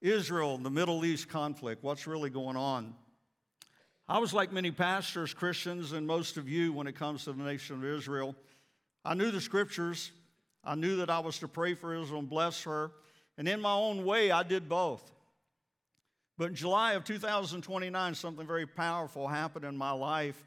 Israel, the Middle East conflict, what's really going on? I was like many pastors, Christians, and most of you when it comes to the nation of Israel. I knew the scriptures. I knew that I was to pray for Israel and bless her. And in my own way, I did both. But in July of 2029, something very powerful happened in my life.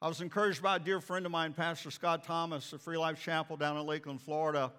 I was encouraged by a dear friend of mine, Pastor Scott Thomas of Free Life Chapel down in Lakeland, Florida,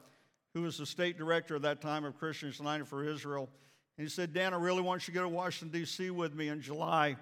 who was the state director at that time of Christians United for Israel. And he said, Dan, I really want you to go to Washington, D.C. with me in July.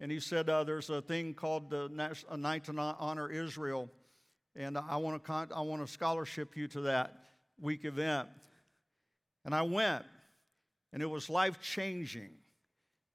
And he said, uh, There's a thing called the a Night to Honor Israel. And I want, to con- I want to scholarship you to that week event. And I went, and it was life changing.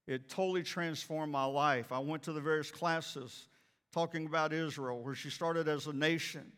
It totally transformed my life. I went to the various classes talking about Israel, where she started as a nation,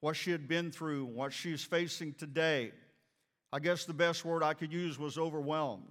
what she had been through, what she's facing today. I guess the best word I could use was overwhelmed.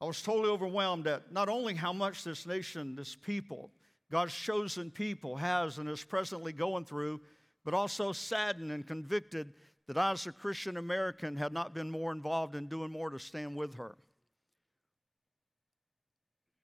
I was totally overwhelmed at not only how much this nation, this people, God's chosen people, has and is presently going through, but also saddened and convicted that I, as a Christian American, had not been more involved in doing more to stand with her.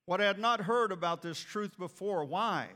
What I had not heard about this truth before. Why?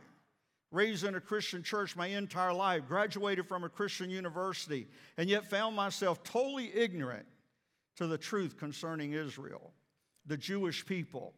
Raised in a Christian church my entire life, graduated from a Christian university, and yet found myself totally ignorant to the truth concerning Israel, the Jewish people,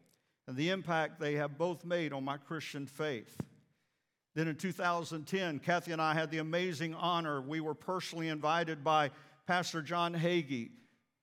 and the impact they have both made on my Christian faith. Then in 2010, Kathy and I had the amazing honor. We were personally invited by Pastor John Hagee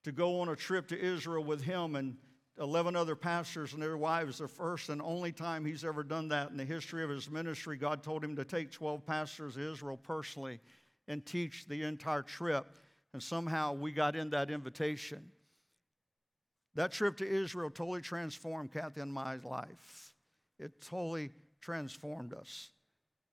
to go on a trip to Israel with him and 11 other pastors and their wives, the first and only time he's ever done that in the history of his ministry. God told him to take 12 pastors to Israel personally and teach the entire trip. And somehow we got in that invitation. That trip to Israel totally transformed Kathy and my life. It totally transformed us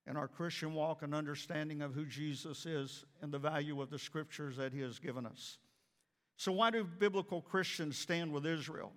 in our Christian walk and understanding of who Jesus is and the value of the scriptures that he has given us. So, why do biblical Christians stand with Israel?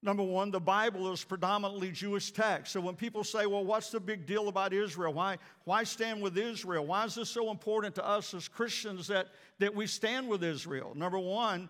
Number one, the Bible is predominantly Jewish text. So when people say, well, what's the big deal about Israel? Why, why stand with Israel? Why is this so important to us as Christians that, that we stand with Israel? Number one,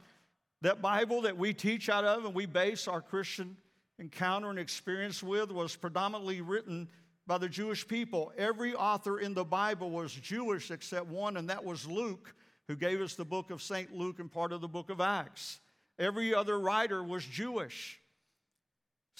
that Bible that we teach out of and we base our Christian encounter and experience with was predominantly written by the Jewish people. Every author in the Bible was Jewish except one, and that was Luke, who gave us the book of St. Luke and part of the book of Acts. Every other writer was Jewish.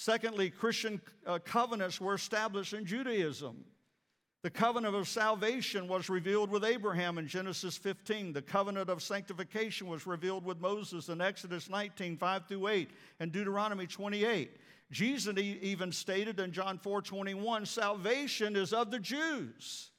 Secondly, Christian uh, covenants were established in Judaism. The covenant of salvation was revealed with Abraham in Genesis 15. The covenant of sanctification was revealed with Moses in Exodus 19, 5 through 8, and Deuteronomy 28. Jesus even stated in John 4 21, salvation is of the Jews.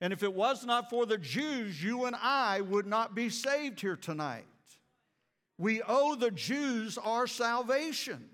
And if it was not for the Jews, you and I would not be saved here tonight. We owe the Jews our salvation.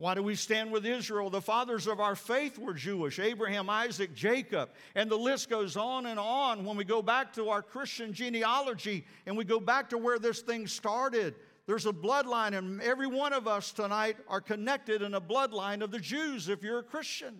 Why do we stand with Israel? The fathers of our faith were Jewish Abraham, Isaac, Jacob, and the list goes on and on when we go back to our Christian genealogy and we go back to where this thing started. There's a bloodline, and every one of us tonight are connected in a bloodline of the Jews if you're a Christian.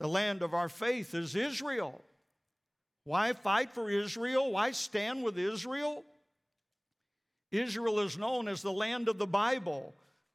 The land of our faith is Israel. Why fight for Israel? Why stand with Israel? Israel is known as the land of the Bible,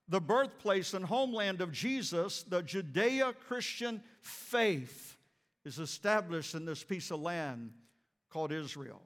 the birthplace and homeland of Jesus. The Judeo Christian faith is established in this piece of land called Israel.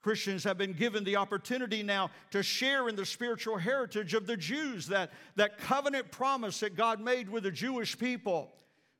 Christians have been given the opportunity now to share in the spiritual heritage of the Jews, that, that covenant promise that God made with the Jewish people.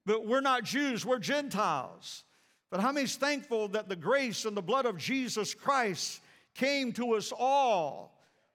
But we're not Jews, we're Gentiles. But how many is thankful that the grace and the blood of Jesus Christ came to us all.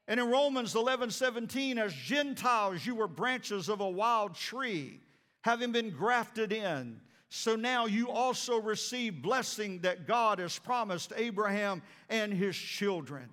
And in Romans 11 17, as Gentiles, you were branches of a wild tree, having been grafted in. So now you also receive blessing that God has promised Abraham and his children.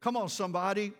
Come on, somebody.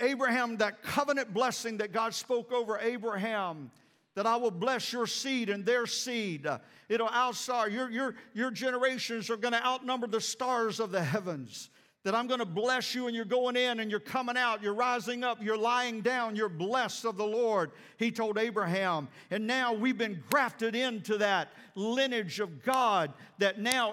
Abraham, that covenant blessing that God spoke over Abraham that I will bless your seed and their seed. It'll outstar, your, your, your generations are going to outnumber the stars of the heavens. That I'm going to bless you and you're going in and you're coming out, you're rising up, you're lying down, you're blessed of the Lord. He told Abraham. And now we've been grafted into that lineage of God that now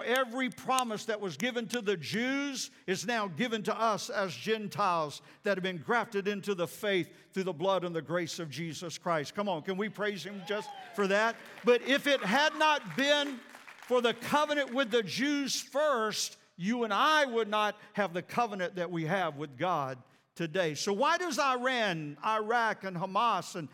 every promise that was given to the Jews is now given to us as Gentiles that have been grafted into the faith through the blood and the grace of Jesus Christ. Come on, can we praise Him just for that? But if it had not been for the covenant with the Jews first, you and I would not have the covenant that we have with God today. So, why does Iran, Iraq, and Hamas, and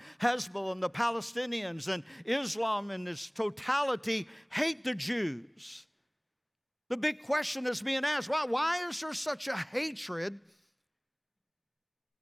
Hezbollah, and the Palestinians, and Islam in its totality hate the Jews? The big question is being asked why, why is there such a hatred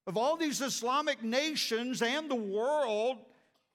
of all these Islamic nations and the world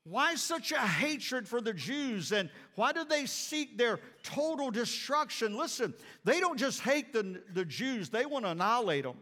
why such a hatred for the Jews and why do they seek their total destruction? Listen, they don't just hate the, the Jews, they want to annihilate them.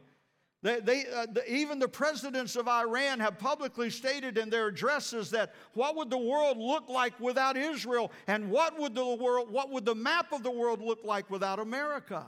They, they, uh, the, even the presidents of Iran have publicly stated in their addresses that what would the world look like without Israel and what would the world what would the map of the world look like without America?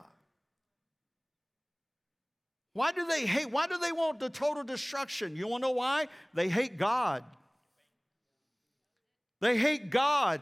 Why do they hate? Why do they want the total destruction? You want to know why? They hate God. They hate God.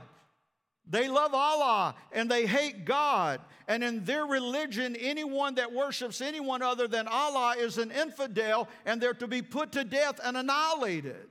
They love Allah and they hate God. And in their religion, anyone that worships anyone other than Allah is an infidel and they're to be put to death and annihilated.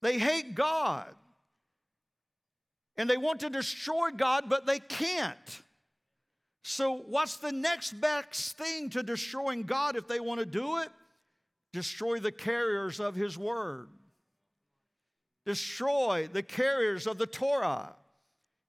They hate God. And they want to destroy God, but they can't. So, what's the next best thing to destroying God if they want to do it? Destroy the carriers of His word destroy the carriers of the Torah.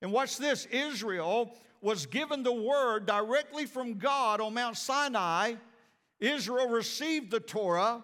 And watch this Israel was given the word directly from God on Mount Sinai. Israel received the Torah,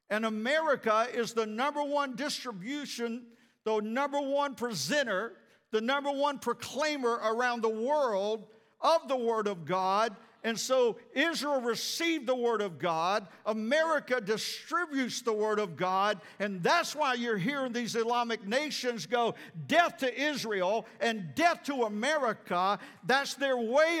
and America is the number one distribution, the number one presenter, the number one proclaimer around the world of the Word of God and so Israel received the Word of God. America distributes the Word of God. And that's why you're hearing these Islamic nations go, death to Israel and death to America. That's their way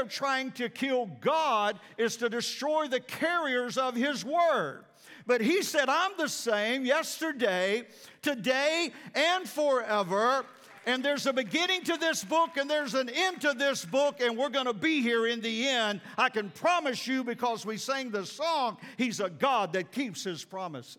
of trying to kill God, is to destroy the carriers of His Word. But He said, I'm the same yesterday, today, and forever. And there's a beginning to this book and there's an end to this book, and we're going to be here in the end. I can promise you because we sang the song, He's a God that keeps His promises.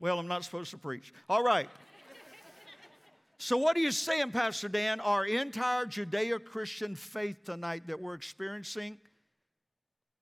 Well, I'm not supposed to preach. All right. So, what are you saying, Pastor Dan? Our entire Judeo Christian faith tonight that we're experiencing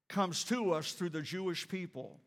comes to us through the Jewish people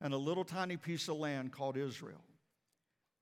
and a little tiny piece of land called Israel.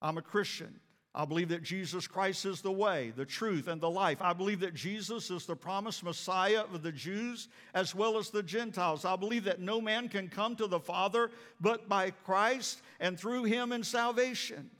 I'm a Christian. I believe that Jesus Christ is the way, the truth, and the life. I believe that Jesus is the promised Messiah of the Jews as well as the Gentiles. I believe that no man can come to the Father but by Christ and through him in salvation.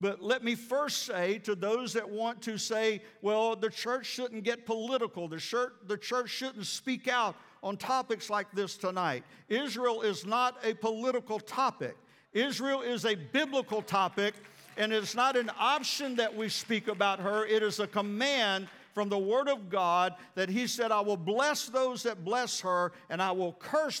But let me first say to those that want to say, well, the church shouldn't get political, the church, the church shouldn't speak out on topics like this tonight. Israel is not a political topic. Israel is a biblical topic, and it's not an option that we speak about her, it is a command from the Word of God that He said, I will bless those that bless her, and I will curse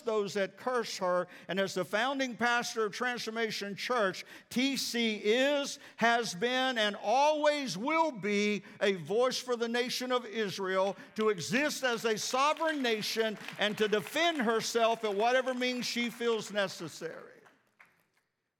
those that curse her. And as the founding pastor of Transformation Church, TC is, has been, and always will be a voice for the nation of Israel to exist as a sovereign nation and to defend herself at whatever means she feels necessary.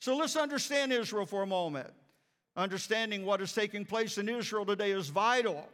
So let's understand Israel for a moment. Understanding what is taking place in Israel today is vital.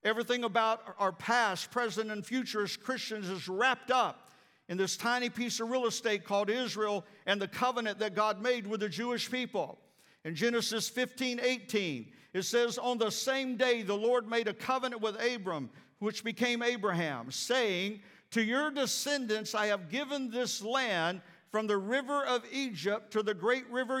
Everything about our past, present, and future as Christians is wrapped up in this tiny piece of real estate called Israel and the covenant that God made with the Jewish people. In Genesis 15 18, it says, On the same day the Lord made a covenant with Abram, which became Abraham, saying, To your descendants I have given this land from the river of Egypt to the great river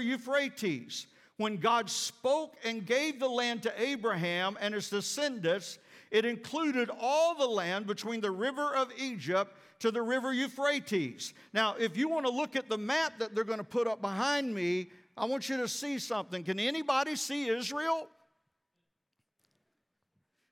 Euphrates. When God spoke and gave the land to Abraham and his descendants, it included all the land between the river of Egypt to the river Euphrates. Now, if you want to look at the map that they're going to put up behind me, I want you to see something. Can anybody see Israel?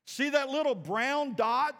See that little brown dot?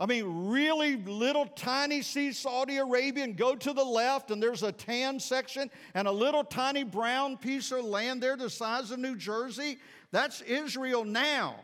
I mean, really little tiny see Saudi Arabia and go to the left, and there's a tan section and a little tiny brown piece of land there the size of New Jersey. That's Israel now.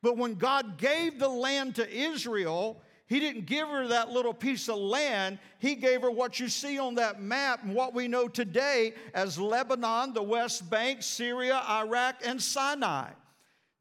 But when God gave the land to Israel, He didn't give her that little piece of land. He gave her what you see on that map and what we know today as Lebanon, the West Bank, Syria, Iraq, and Sinai.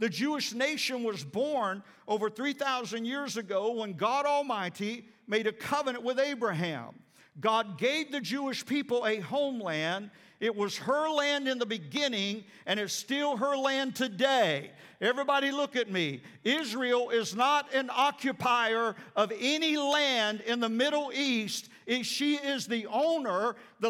The Jewish nation was born over 3,000 years ago when God Almighty made a covenant with Abraham. God gave the Jewish people a homeland. It was her land in the beginning, and it's still her land today. Everybody, look at me. Israel is not an occupier of any land in the Middle East. She is the owner. The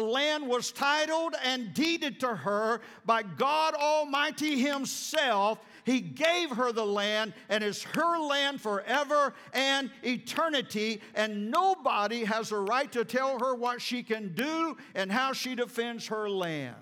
land was titled and deeded to her by God Almighty Himself he gave her the land, and it's her land forever and eternity. And nobody has a right to tell her what she can do and how she defends her land.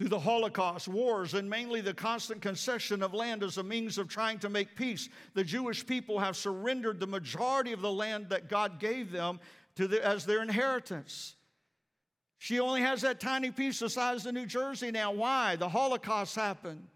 through the Holocaust, wars, and mainly the constant concession of land as a means of trying to make peace, the Jewish people have surrendered the majority of the land that God gave them to the, as their inheritance. She only has that tiny piece the size of New Jersey now. Why? The Holocaust happened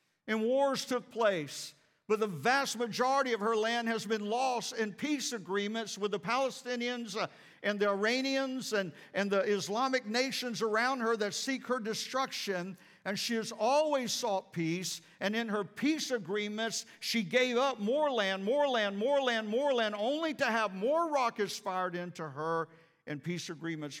and wars took place. But the vast majority of her land has been lost in peace agreements with the Palestinians uh, and the Iranians and, and the Islamic nations around her that seek her destruction. And she has always sought peace. And in her peace agreements, she gave up more land, more land, more land, more land, only to have more rockets fired into her and peace agreements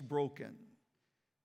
broken.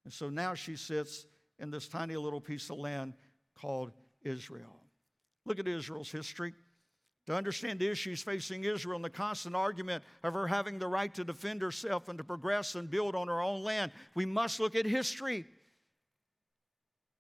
And so now she sits in this tiny little piece of land called Israel. Look at Israel's history. To understand the issues facing Israel and the constant argument of her having the right to defend herself and to progress and build on her own land, we must look at history.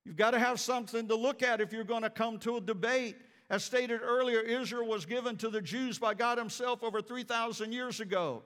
You've got to have something to look at if you're going to come to a debate. As stated earlier, Israel was given to the Jews by God Himself over 3,000 years ago.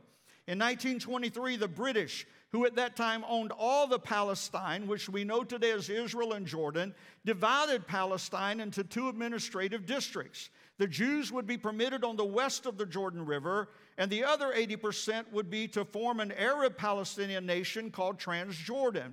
In 1923, the British who at that time owned all the Palestine, which we know today as Israel and Jordan, divided Palestine into two administrative districts. The Jews would be permitted on the west of the Jordan River, and the other 80% would be to form an Arab Palestinian nation called Transjordan.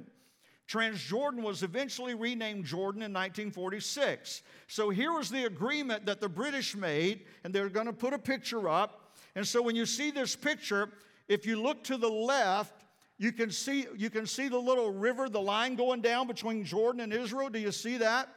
Transjordan was eventually renamed Jordan in 1946. So here was the agreement that the British made, and they're going to put a picture up. And so when you see this picture, if you look to the left, you can see, you can see the little river, the line going down between Jordan and Israel. Do you see that?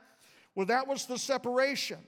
Well, that was the separation.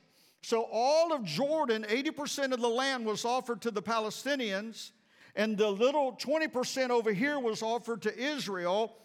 So all of Jordan, 80% of the land was offered to the Palestinians, and the little 20% over here was offered to Israel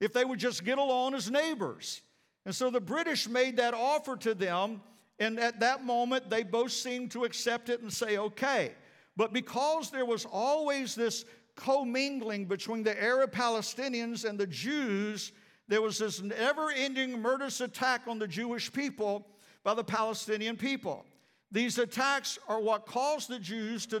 if they would just get along as neighbors. And so the British made that offer to them, and at that moment they both seemed to accept it and say, okay. But because there was always this commingling between the Arab Palestinians and the Jews, there was this never ending murderous attack on the Jewish people by the Palestinian people. These attacks are what caused the Jews to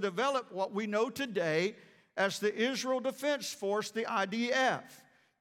develop what we know today as the Israel Defense Force, the IDF,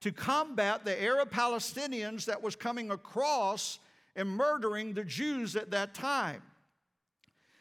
to combat the Arab Palestinians that was coming across and murdering the Jews at that time.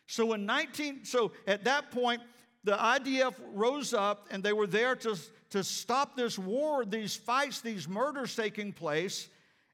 So in 19 so at that point the IDF rose up and they were there to, to stop this war, these fights, these murders taking place.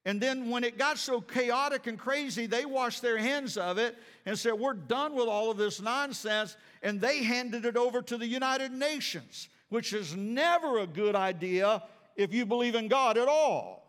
And then when it got so chaotic and crazy, they washed their hands of it and said, We're done with all of this nonsense. And they handed it over to the United Nations, which is never a good idea if you believe in God at all.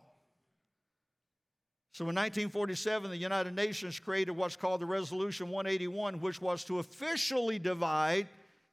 So in 1947, the United Nations created what's called the Resolution 181, which was to officially divide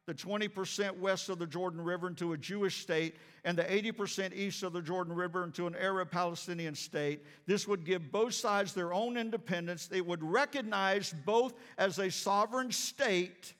the 20% west of the Jordan River into a Jewish state and the 80% east of the Jordan River into an Arab Palestinian state. This would give both sides their own independence. They would recognize both as a sovereign state,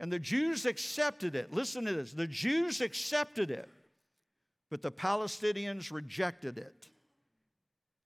and the Jews accepted it. Listen to this the Jews accepted it, but the Palestinians rejected it.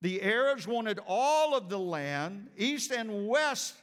The Arabs wanted all of the land, east and west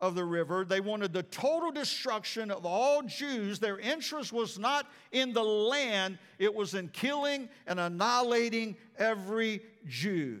of the river. They wanted the total destruction of all Jews. Their interest was not in the land, it was in killing and annihilating every Jew.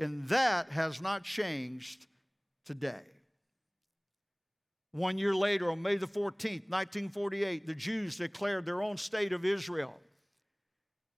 And that has not changed today. One year later, on May the 14th, 1948, the Jews declared their own state of Israel.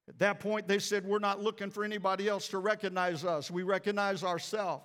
At that point, they said, We're not looking for anybody else to recognize us. We recognize ourselves.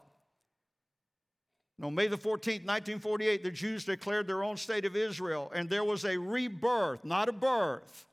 On May the 14th, 1948, the Jews declared their own state of Israel, and there was a rebirth, not a birth,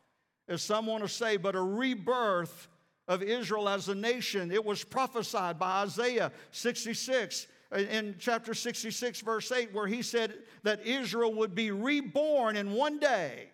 as some want to say, but a rebirth of Israel as a nation. It was prophesied by Isaiah 66 in chapter 66, verse 8, where he said that Israel would be reborn in one day.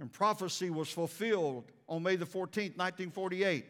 And prophecy was fulfilled on May the 14th, 1948.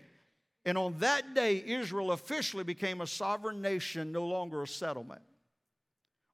And on that day, Israel officially became a sovereign nation, no longer a settlement.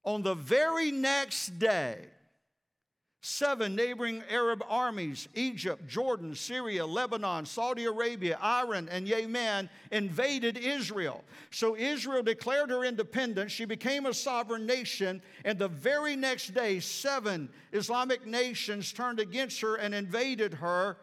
On the very next day, Seven neighboring Arab armies, Egypt, Jordan, Syria, Lebanon, Saudi Arabia, Iran, and Yemen, invaded Israel. So Israel declared her independence. She became a sovereign nation. And the very next day, seven Islamic nations turned against her and invaded her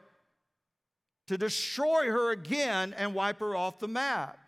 to destroy her again and wipe her off the map.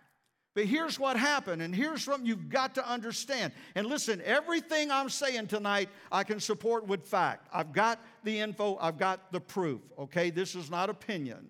But here's what happened, and here's something you've got to understand. And listen, everything I'm saying tonight, I can support with fact. I've got the info, I've got the proof, okay? This is not opinion.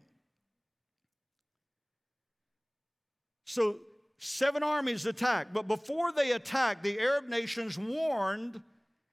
So, seven armies attacked, but before they attacked, the Arab nations warned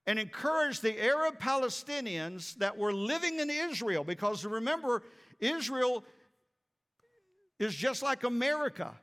and encouraged the Arab Palestinians that were living in Israel, because remember, Israel is just like America.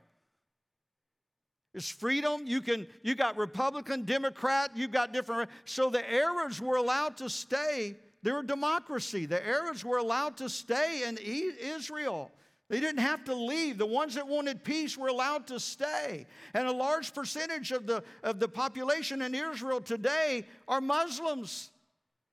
It's freedom. You can you got Republican, Democrat, you got different. So the Arabs were allowed to stay. They're a democracy. The Arabs were allowed to stay in Israel. They didn't have to leave. The ones that wanted peace were allowed to stay. And a large percentage of the, of the population in Israel today are Muslims.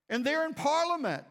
And they're in parliament.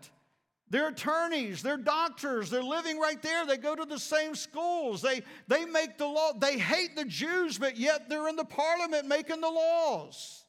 They're attorneys, they're doctors, they're living right there. They go to the same schools. They, they make the law. They hate the Jews, but yet they're in the parliament making the laws.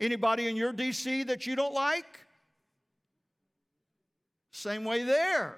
Anybody in your DC that you don't like? Same way there.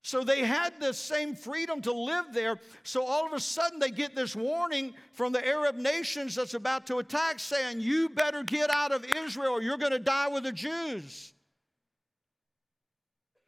So they had the same freedom to live there. So all of a sudden they get this warning from the Arab nations that's about to attack saying, You better get out of Israel or you're going to die with the Jews.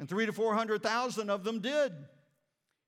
And three to 400,000 of them did.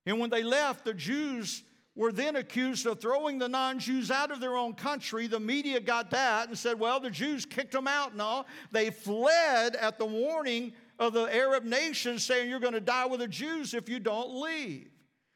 And when they left, the Jews were then accused of throwing the non Jews out of their own country. The media got that and said, well, the Jews kicked them out. No, they fled at the warning of the Arab nations saying, you're going to die with the Jews if you don't leave.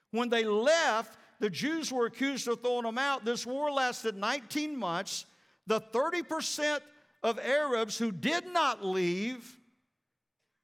When they left, the Jews were accused of throwing them out. This war lasted 19 months. The 30% of Arabs who did not leave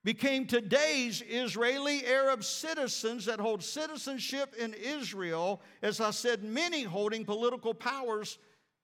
became today's Israeli Arab citizens that hold citizenship in Israel, as I said, many holding political powers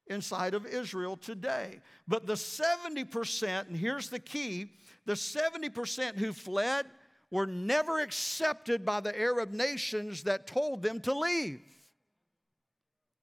inside of Israel today. But the 70%, and here's the key the 70% who fled were never accepted by the Arab nations that told them to leave.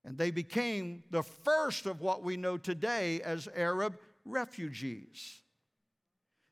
And they became the first of what we know today as Arab refugees.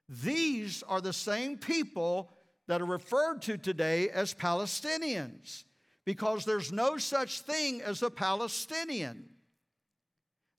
These are the same people that are referred to today as Palestinians because there's no such thing as a Palestinian.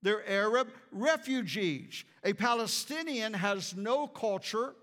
They're Arab refugees. A Palestinian has no culture,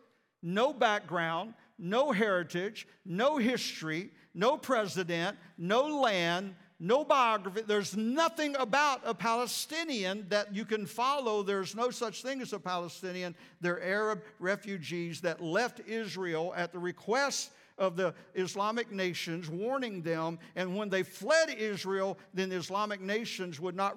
no background, no heritage, no history, no president, no land, no biography. There's nothing about a Palestinian that you can follow. There's no such thing as a Palestinian. They're Arab refugees that left Israel at the request of the Islamic nations, warning them. And when they fled Israel, then the Islamic nations would not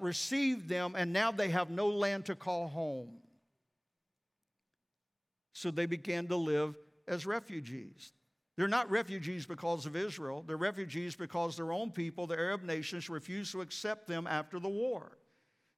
receive them, and now they have no land to call home. So they began to live as refugees. They're not refugees because of Israel. They're refugees because their own people, the Arab nations, refused to accept them after the war.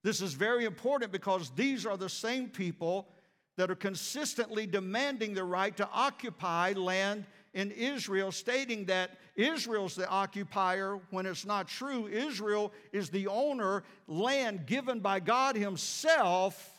This is very important because these are the same people that are consistently demanding the right to occupy land in Israel, stating that Israel's the occupier when it's not true. Israel is the owner, land given by God Himself,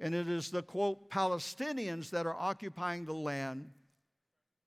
and it is the quote, Palestinians that are occupying the land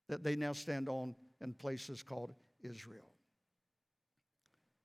that they now stand on in places called Israel.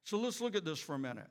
So let's look at this for a minute.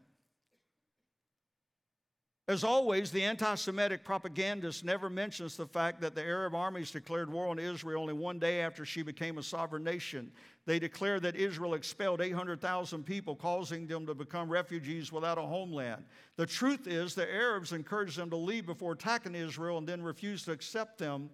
As always, the anti Semitic propagandist never mentions the fact that the Arab armies declared war on Israel only one day after she became a sovereign nation. They declared that Israel expelled 800,000 people, causing them to become refugees without a homeland. The truth is, the Arabs encouraged them to leave before attacking Israel and then refused to accept them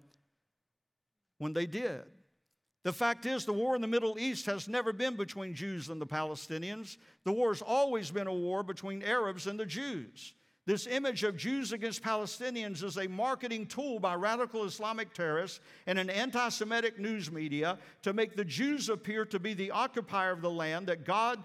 when they did. The fact is, the war in the Middle East has never been between Jews and the Palestinians. The war has always been a war between Arabs and the Jews. This image of Jews against Palestinians is a marketing tool by radical Islamic terrorists and an anti Semitic news media to make the Jews appear to be the occupier of the land, that God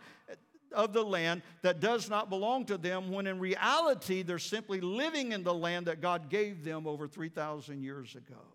of the land that does not belong to them, when in reality they're simply living in the land that God gave them over 3,000 years ago.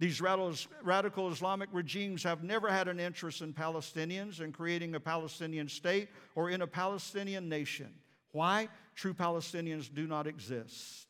These radical Islamic regimes have never had an interest in Palestinians and creating a Palestinian state or in a Palestinian nation. Why? True Palestinians do not exist.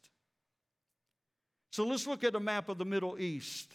So let's look at a map of the Middle East.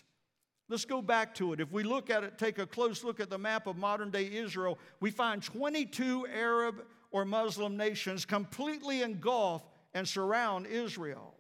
Let's go back to it. If we look at it, take a close look at the map of modern day Israel, we find 22 Arab or Muslim nations completely engulf and surround Israel.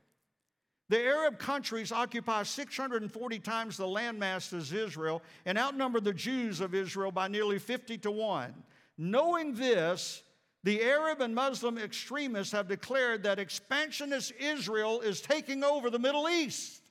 The Arab countries occupy 640 times the landmass as Israel and outnumber the Jews of Israel by nearly 50 to 1. Knowing this, the Arab and Muslim extremists have declared that expansionist Israel is taking over the Middle East.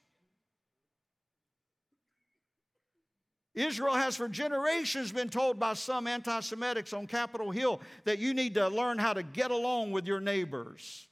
Israel has for generations been told by some anti Semitics on Capitol Hill that you need to learn how to get along with your neighbors.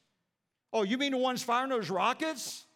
Oh, you mean the ones firing those rockets?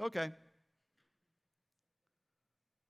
Okay.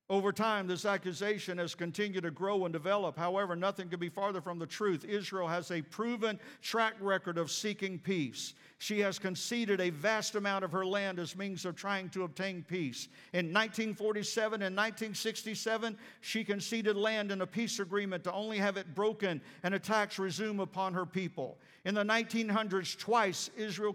Over time, this accusation has continued to grow and develop. However, nothing could be farther from the truth. Israel has a proven track record of seeking peace. She has conceded a vast amount of her land as means of trying to obtain peace. In 1947 and 1967, she conceded land in a peace agreement to only have it broken and attacks resume upon her people. In the 1900s, twice, Israel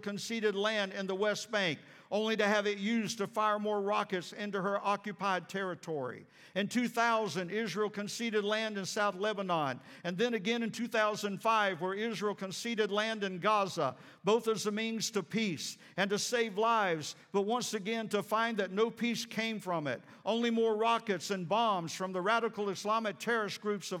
conceded land in the West Bank only to have it used to fire more rockets into her occupied territory. In 2000, Israel conceded land in South Lebanon, and then again in 2005, where Israel conceded land in Gaza, both as a means to peace and to save lives, but once again to find that no peace came from it. Only more rockets and bombs from the radical Islamic terrorist groups of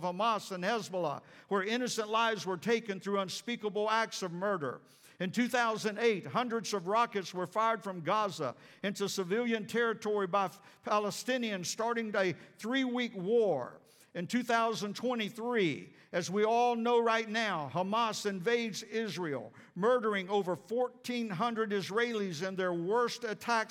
Hamas and Hezbollah, where innocent lives were taken through unspeakable acts of murder. In 2008, hundreds of rockets were fired from Gaza into civilian territory by Palestinians, starting a three week war. In 2023, as we all know right now, Hamas invades Israel, murdering over 1,400 Israelis in their worst attack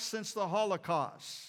since the Holocaust.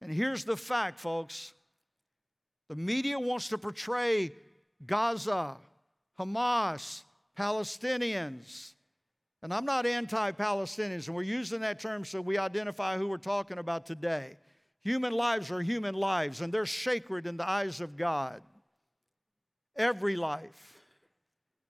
And here's the fact, folks the media wants to portray Gaza, Hamas, Palestinians. And I'm not anti Palestinians, and we're using that term so we identify who we're talking about today. Human lives are human lives, and they're sacred in the eyes of God. Every life.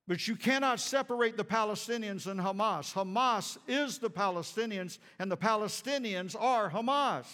But you cannot separate the Palestinians and Hamas. Hamas is the Palestinians, and the Palestinians are Hamas.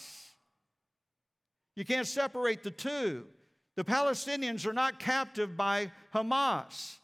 You can't separate the two. The Palestinians are not captive by Hamas.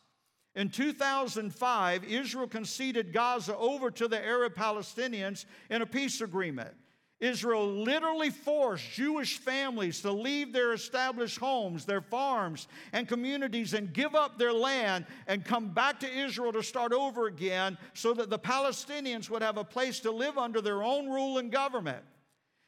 In 2005, Israel conceded Gaza over to the Arab Palestinians in a peace agreement. Israel literally forced Jewish families to leave their established homes, their farms, and communities and give up their land and come back to Israel to start over again so that the Palestinians would have a place to live under their own rule and government.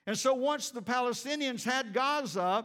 And so once the Palestinians had Gaza,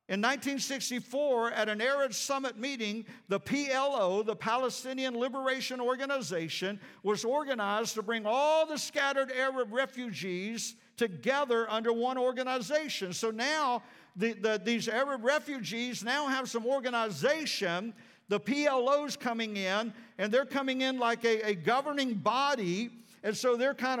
in 1964, at an Arab Summit meeting, the PLO, the Palestinian Liberation Organization, was organized to bring all the scattered Arab refugees together under one organization. So now the, the, these Arab refugees now have some organization. The PLO's coming in, and they're coming in like a, a governing body and so they're kind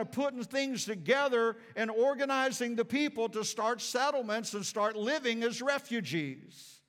of putting things together and organizing the people to start settlements and start living as refugees.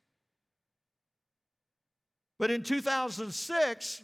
But in 2006,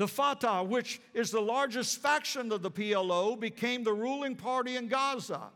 the Fatah, which is the largest faction of the PLO, became the ruling party in Gaza.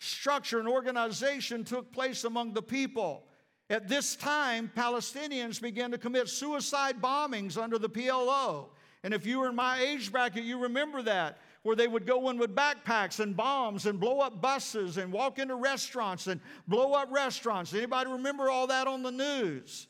Structure and organization took place among the people. At this time, Palestinians began to commit suicide bombings under the PLO. And if you were in my age bracket, you remember that, where they would go in with backpacks and bombs and blow up buses and walk into restaurants and blow up restaurants. Anybody remember all that on the news?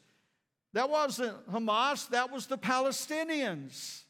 That wasn't Hamas, that was the Palestinians.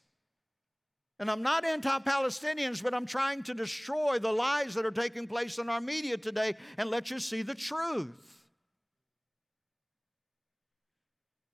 And I'm not anti Palestinians, but I'm trying to destroy the lies that are taking place in our media today and let you see the truth.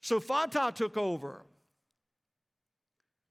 So Fatah took over.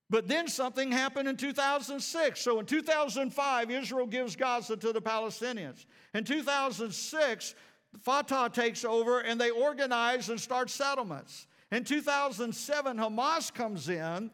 But then something happened in 2006. So in 2005, Israel gives Gaza to the Palestinians. In 2006, Fatah takes over and they organize and start settlements. In 2007, Hamas comes in,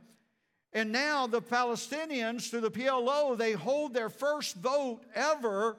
and now the Palestinians, through the PLO, they hold their first vote ever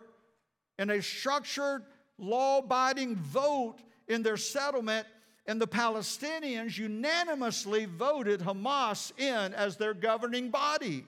in a structured, law abiding vote in their settlement and the Palestinians unanimously voted Hamas in as their governing body.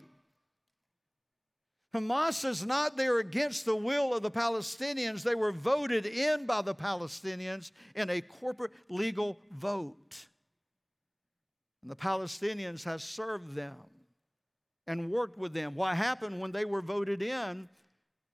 Hamas is not there against the will of the Palestinians. They were voted in by the Palestinians in a corporate legal vote. And the Palestinians has served them and worked with them. What happened when they were voted in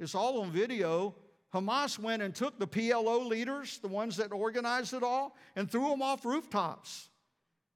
is all on video. Hamas went and took the PLO leaders, the ones that organized it all, and threw them off rooftops,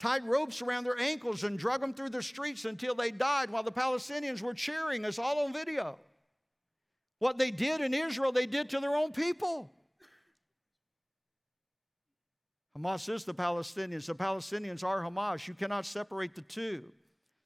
tied ropes around their ankles, and drug them through the streets until they died while the Palestinians were cheering. It's all on video. What they did in Israel, they did to their own people. Hamas is the Palestinians. The Palestinians are Hamas. You cannot separate the two.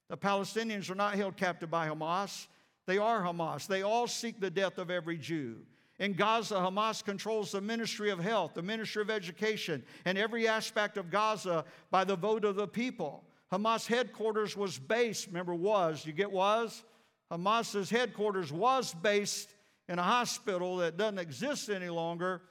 The Palestinians are not held captive by Hamas. They are Hamas. They all seek the death of every Jew. In Gaza, Hamas controls the ministry of health, the ministry of education, and every aspect of Gaza by the vote of the people. Hamas headquarters was based, remember, was, you get was? Hamas's headquarters was based in a hospital that doesn't exist any longer,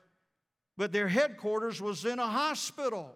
but their headquarters was in a hospital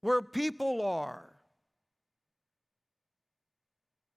where people are.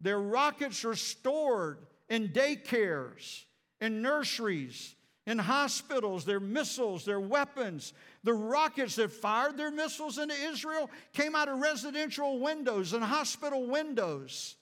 Their rockets are stored in daycares in nurseries, in hospitals, their missiles, their weapons. The rockets that fired their missiles into Israel came out of residential windows and hospital windows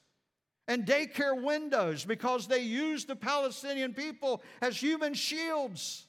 and daycare windows because they used the Palestinian people as human shields.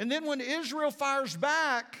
And then when Israel fires back,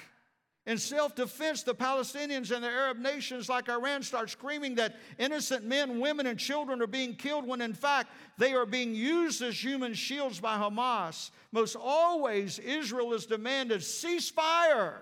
in self defense, the Palestinians and the Arab nations like Iran start screaming that innocent men, women, and children are being killed when in fact they are being used as human shields by Hamas. Most always, Israel has demanded ceasefire.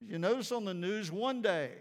You notice on the news one day,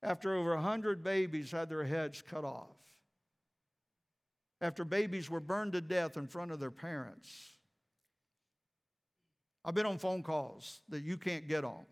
after over 100 babies had their heads cut off, after babies were burned to death in front of their parents I've been on phone calls that you can't get on.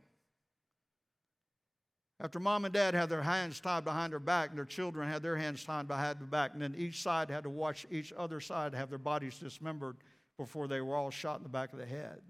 After mom and dad had their hands tied behind their back and their children had their hands tied behind their back, and then each side had to watch each other side have their bodies dismembered before they were all shot in the back of the head.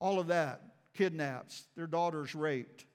All of that, kidnaps, their daughters raped.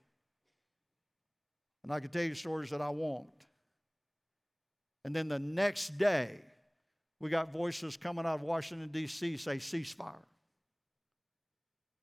And I could tell you stories that I won't. And then the next day, we got voices coming out of Washington, D.C. say ceasefire.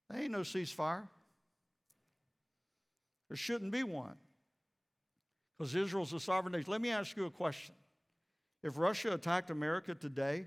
There ain't no ceasefire. There shouldn't be one. Because Israel's a sovereign nation. Let me ask you a question. If Russia attacked America today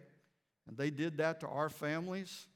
and they did that to our families,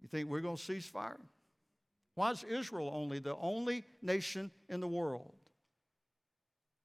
you think we're going to cease fire? Why is Israel only the only nation in the world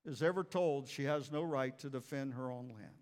is ever told she has no right to defend her own land?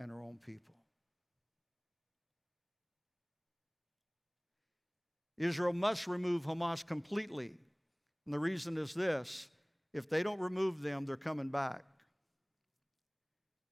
And her own people. Israel must remove Hamas completely. And the reason is this if they don't remove them, they're coming back.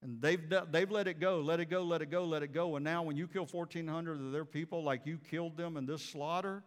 And they've, they've let it go, let it go, let it go, let it go. And now, when you kill 1,400 of their people like you killed them in this slaughter,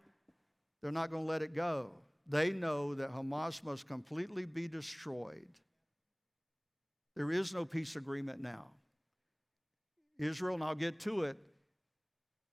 they're not going to let it go. They know that Hamas must completely be destroyed. There is no peace agreement now. Israel, and I'll get to it,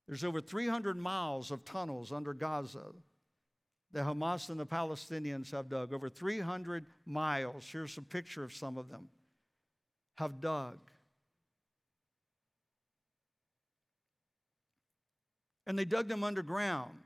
there's over 300 miles of tunnels under Gaza. that Hamas and the Palestinians have dug over 300 miles. Here's a picture of some of them. Have dug. And they dug them underground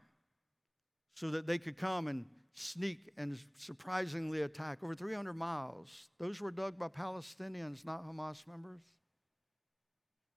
so that they could come and sneak and surprisingly attack. Over 300 miles. Those were dug by Palestinians, not Hamas members.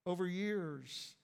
Over years,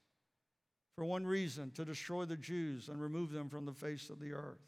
for one reason to destroy the Jews and remove them from the face of the earth.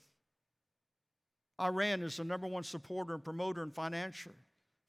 Iran is the number one supporter and promoter and financier,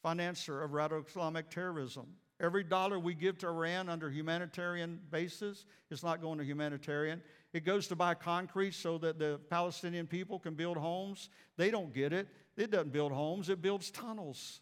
financer of radical Islamic terrorism. Every dollar we give to Iran under humanitarian basis is not going to humanitarian. It goes to buy concrete so that the Palestinian people can build homes. They don't get it. It doesn't build homes, it builds tunnels.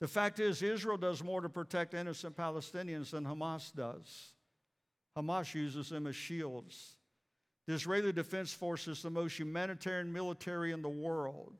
The fact is, Israel does more to protect innocent Palestinians than Hamas does. Hamas uses them as shields. The Israeli Defense Force is the most humanitarian military in the world.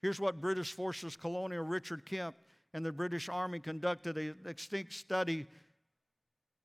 Here's what British Forces Colonel Richard Kemp and the British Army conducted an extinct study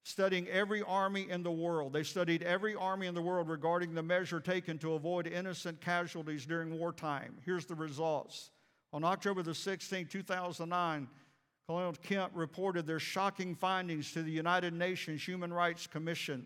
studying every army in the world. They studied every army in the world regarding the measure taken to avoid innocent casualties during wartime. Here's the results. On October the 16th, 2009, Colonel Kemp reported their shocking findings to the United Nations Human Rights Commission.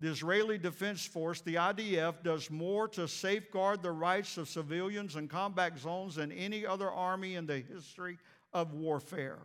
The Israeli Defense Force, the IDF, does more to safeguard the rights of civilians in combat zones than any other army in the history of warfare.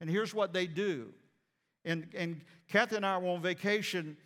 And here's what they do. And, and Kathy and I were on vacation.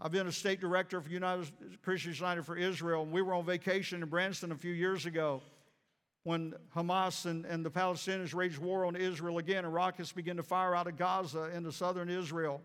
I've been a state director for United Christians United for Israel, and we were on vacation in Branson a few years ago when Hamas and, and the Palestinians waged war on Israel again, and rockets began to fire out of Gaza into southern Israel.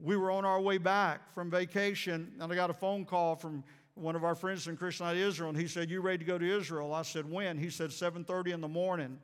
We were on our way back from vacation, and I got a phone call from one of our friends in Christian Israel, and he said, "You ready to go to Israel?" I said, "When?" He said, "7:30 in the morning."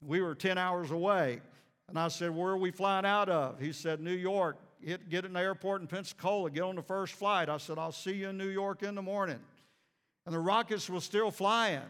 We were 10 hours away, and I said, "Where are we flying out of?" He said, "New York. Get, get in the airport in Pensacola. Get on the first flight." I said, "I'll see you in New York in the morning." And the rockets were still flying.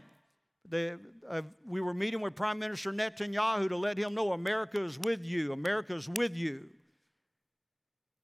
They, uh, we were meeting with Prime Minister Netanyahu to let him know America is with you. America is with you.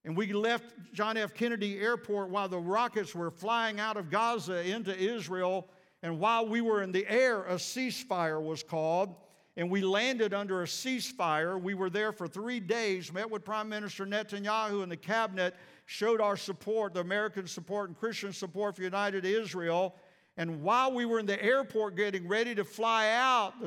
And we left John F. Kennedy Airport while the rockets were flying out of Gaza into Israel. And while we were in the air, a ceasefire was called. And we landed under a ceasefire. We were there for three days, met with Prime Minister Netanyahu and the cabinet, showed our support, the American support and Christian support for United Israel. And while we were in the airport getting ready to fly out, the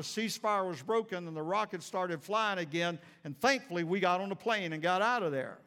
ceasefire was broken and the rockets started flying again. And thankfully, we got on the plane and got out of there.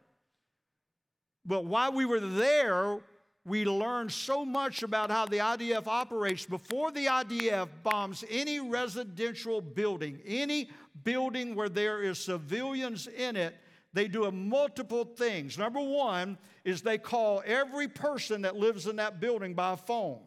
But while we were there, we learned so much about how the IDF operates. Before the IDF bombs any residential building, any building where there is civilians in it, they do a multiple things. Number one is they call every person that lives in that building by phone.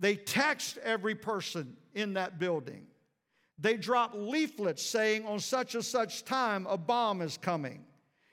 They text every person in that building. They drop leaflets saying on such and such time a bomb is coming.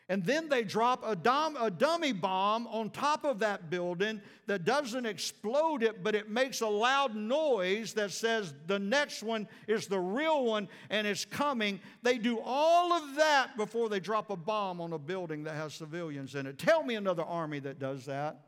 And then they drop a, dom- a dummy bomb on top of that building that doesn't explode it, but it makes a loud noise that says the next one is the real one and it's coming. They do all of that before they drop a bomb on a building that has civilians in it. Tell me another army that does that.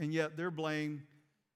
And yet they're blamed.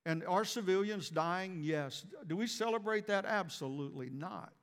And are civilians dying? Yes. Do we celebrate that? Absolutely not.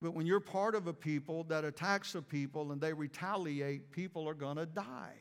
But when you're part of a people that attacks a people and they retaliate, people are going to die.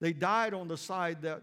They died on the side that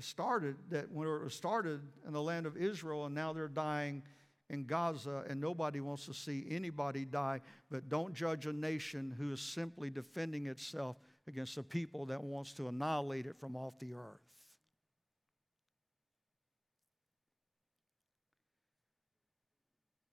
started, that when it started in the land of Israel, and now they're dying in Gaza, and nobody wants to see anybody die. But don't judge a nation who is simply defending itself against a people that wants to annihilate it from off the earth.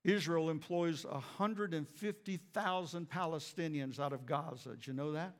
Israel employs 150,000 Palestinians out of Gaza. Did you know that?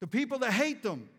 The people that hate them.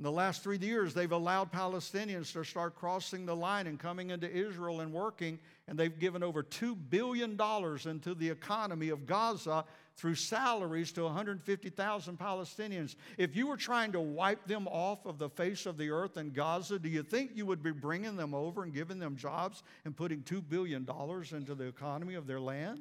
In the last three years, they've allowed Palestinians to start crossing the line and coming into Israel and working, and they've given over $2 billion into the economy of Gaza through salaries to 150,000 Palestinians. If you were trying to wipe them off of the face of the earth in Gaza, do you think you would be bringing them over and giving them jobs and putting $2 billion into the economy of their land?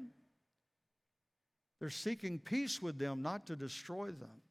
They're seeking peace with them, not to destroy them.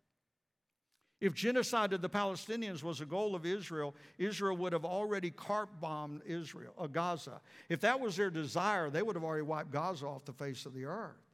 If genocide of the Palestinians was a goal of Israel, Israel would have already carp bombed Israel, uh, Gaza. If that was their desire, they would have already wiped Gaza off the face of the earth.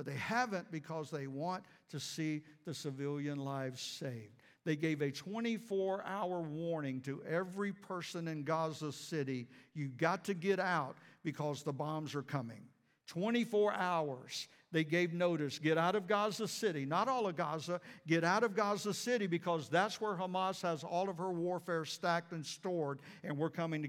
But they haven't because they want to see the civilian lives saved. They gave a 24 hour warning to every person in Gaza City you got to get out because the bombs are coming. 24 hours. They gave notice get out of Gaza City, not all of Gaza, get out of Gaza City because that's where Hamas has all of her warfare stacked and stored, and we're coming to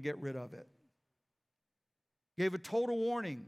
get rid of it. Gave a total warning.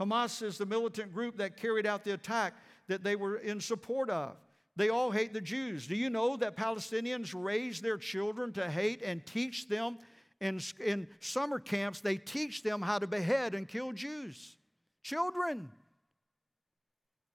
Hamas is the militant group that carried out the attack that they were in support of. They all hate the Jews. Do you know that Palestinians raise their children to hate and teach them in, in summer camps? They teach them how to behead and kill Jews. Children.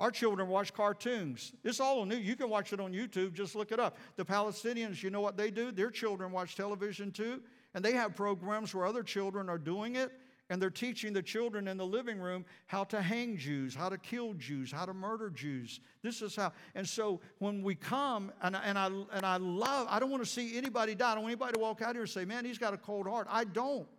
Our children watch cartoons. It's all new. You can watch it on YouTube, just look it up. The Palestinians, you know what they do? Their children watch television too, and they have programs where other children are doing it, and they're teaching the children in the living room how to hang Jews, how to kill Jews, how to murder Jews. This is how. And so when we come, and, and, I, and I love, I don't want to see anybody die. I don't want anybody to walk out here and say, man, he's got a cold heart. I don't.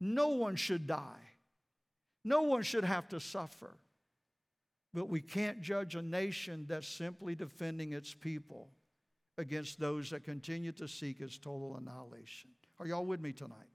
No one should die, no one should have to suffer. But we can't judge a nation that's simply defending its people against those that continue to seek its total annihilation. Are y'all with me tonight?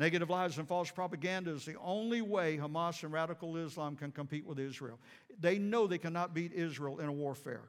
Negative lies and false propaganda is the only way Hamas and radical Islam can compete with Israel. They know they cannot beat Israel in a warfare.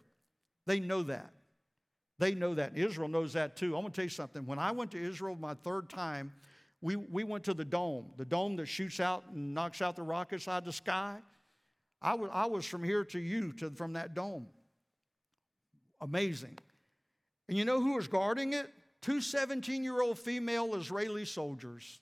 They know that. They know that. Israel knows that too. I'm going to tell you something. When I went to Israel my third time, we, we went to the dome, the dome that shoots out and knocks out the rockets out of the sky. I was, I was from here to you, to, from that dome. Amazing. And you know who was guarding it? Two 17 year old female Israeli soldiers.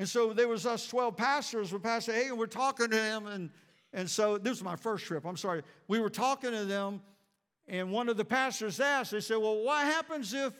And so there was us 12 pastors with Pastor Hagin. We're talking to him, and, and so this was my first trip. I'm sorry. We were talking to them, and one of the pastors asked, they said, Well, what happens if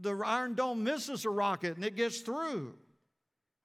the Iron Dome misses a rocket and it gets through.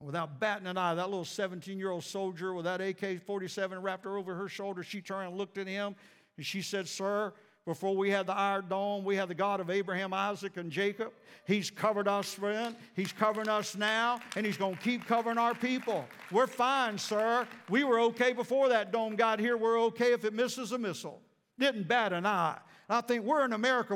Without batting an eye, that little 17 year old soldier with that AK 47 wrapped her over her shoulder, she turned and looked at him and she said, Sir, before we had the Iron Dome, we had the God of Abraham, Isaac, and Jacob. He's covered us then, He's covering us now, and He's going to keep covering our people. We're fine, sir. We were okay before that dome got here. We're okay if it misses a missile. Didn't bat an eye. I think we're in America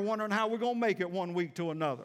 wondering how we're going to make it one week to another.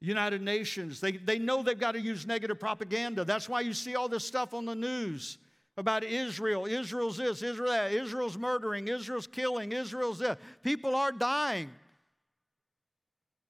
United Nations, they, they know they've got to use negative propaganda. That's why you see all this stuff on the news about Israel. Israel's this, Israel that, Israel's murdering, Israel's killing, Israel's this. People are dying.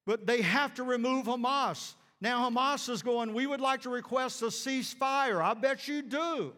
But they have to remove Hamas. Now, Hamas is going, we would like to request a ceasefire. I bet you do.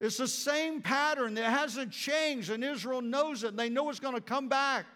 It's the same pattern that hasn't changed, and Israel knows it, and they know it's going to come back.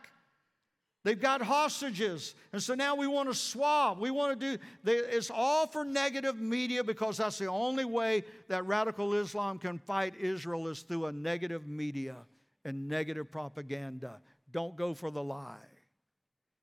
They've got hostages. And so now we want to swab. We want to do, they, it's all for negative media because that's the only way that radical Islam can fight Israel is through a negative media and negative propaganda. Don't go for the lie.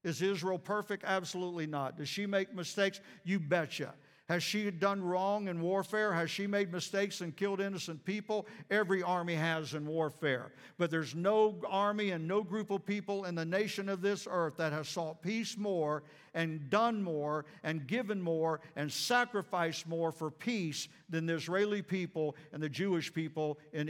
Is Israel perfect? Absolutely not. Does she make mistakes? You betcha. Has she done wrong in warfare? Has she made mistakes and killed innocent people? Every army has in warfare. But there's no army and no group of people in the nation of this earth that has sought peace more and done more and given more and sacrificed more for peace than the Israeli people and the Jewish people in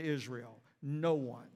Israel. No one.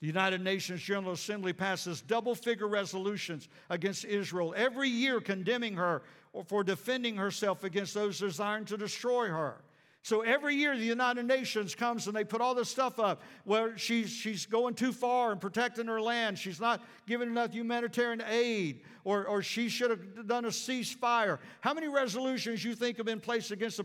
The United Nations General Assembly passes double figure resolutions against Israel every year, condemning her or for defending herself against those desiring to destroy her. So every year the United Nations comes and they put all this stuff up where she's, she's going too far and protecting her land. She's not giving enough humanitarian aid or, or she should have done a ceasefire. How many resolutions you think have been placed against the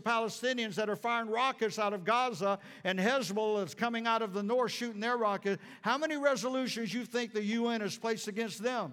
Palestinians that are firing rockets out of Gaza and Hezbollah is coming out of the north shooting their rockets? How many resolutions you think the UN has placed against them?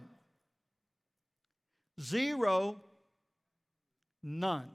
Zero None.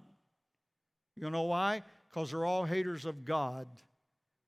You know why? Because they're all haters of God,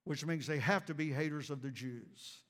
which means they have to be haters of the Jews.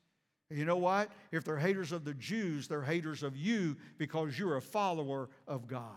You know what? If they're haters of the Jews, they're haters of you because you're a follower of God.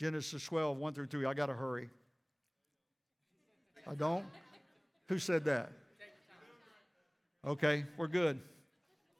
Genesis 12, 1 through 3. I got to hurry. I don't? Who said that? Okay, we're good.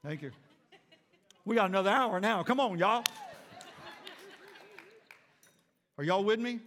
Thank you. We got another hour now. Come on, y'all. Are y'all with me?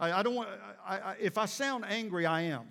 I, I don't want, I, I, if I sound angry, I am.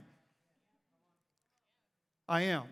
I am.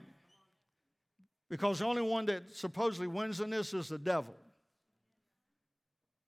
Because the only one that supposedly wins in this is the devil.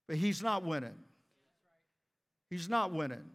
But he's not winning. He's not winning.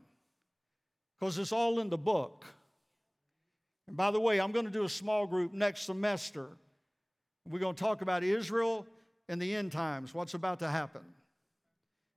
Because it's all in the book. And by the way, I'm going to do a small group next semester. We're going to talk about Israel and the end times, what's about to happen.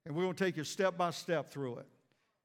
And we're going to take you step by step through it.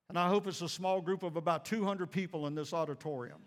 And I hope it's a small group of about 200 people in this auditorium.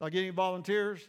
Did I get any volunteers?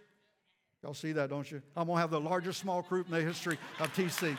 Y'all see that, don't you? I'm going to have the largest small group in the history of TC.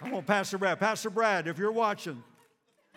I'm going to Pastor Brad. Pastor Brad, if you're watching,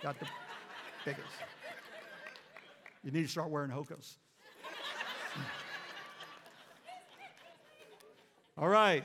got the biggest. You need to start wearing hokas. All right.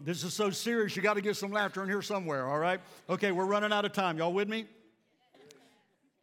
This is so serious, you got to get some laughter in here somewhere, all right? Okay, we're running out of time. Y'all with me?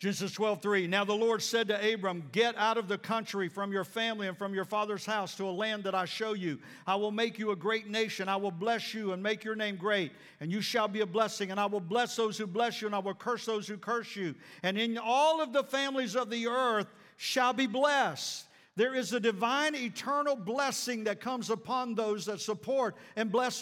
Genesis 12, 3. Now the Lord said to Abram, Get out of the country from your family and from your father's house to a land that I show you. I will make you a great nation. I will bless you and make your name great, and you shall be a blessing. And I will bless those who bless you, and I will curse those who curse you. And in all of the families of the earth shall be blessed. There is a divine eternal blessing that comes upon those that support and bless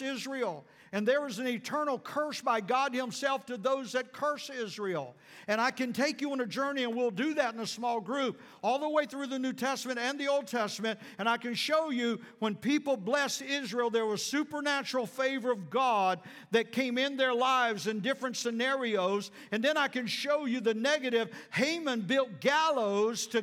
Israel. And there is an eternal curse by God Himself to those that curse Israel. And I can take you on a journey, and we'll do that in a small group, all the way through the New Testament and the Old Testament. And I can show you when people blessed Israel, there was supernatural favor of God that came in their lives in different scenarios. And then I can show you the negative. Haman built gallows to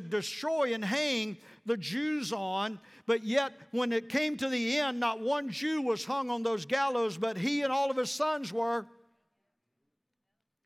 destroy and hang the Jews on, but yet when it came to the end, not one Jew was hung on those gallows, but he and all of his sons were.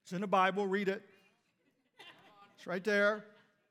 It's in the Bible, read it. It's right there.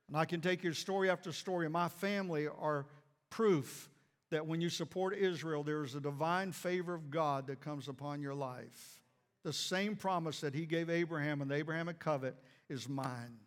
And I can take you story after story. My family are proof that when you support Israel, there is a divine favor of God that comes upon your life. The same promise that he gave Abraham and the Abrahamic covenant is mine.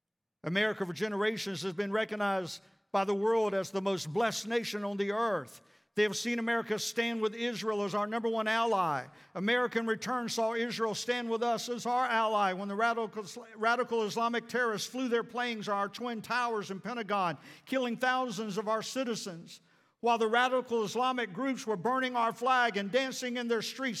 America, for generations, has been recognized by the world as the most blessed nation on the earth. They have seen America stand with Israel as our number one ally. America, in return, saw Israel stand with us as our ally when the radical, radical Islamic terrorists flew their planes on our Twin Towers and Pentagon, killing thousands of our citizens. While the radical Islamic groups were burning our flag and dancing in their streets,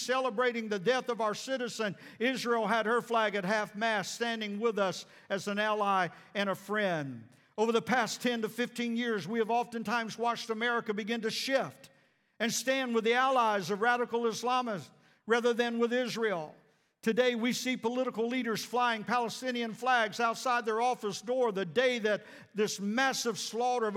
celebrating the death of our citizen, Israel had her flag at half mast, standing with us as an ally and a friend. Over the past 10 to 15 years, we have oftentimes watched America begin to shift and stand with the allies of radical Islamists rather than with Israel. Today, we see political leaders flying Palestinian flags outside their office door the day that this massive slaughter of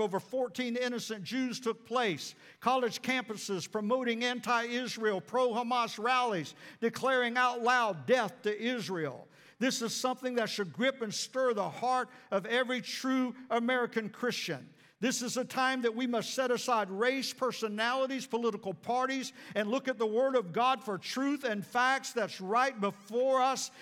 over 14 innocent Jews took place. College campuses promoting anti Israel, pro Hamas rallies, declaring out loud death to Israel. This is something that should grip and stir the heart of every true American Christian. This is a time that we must set aside race, personalities, political parties, and look at the Word of God for truth and facts that's right before us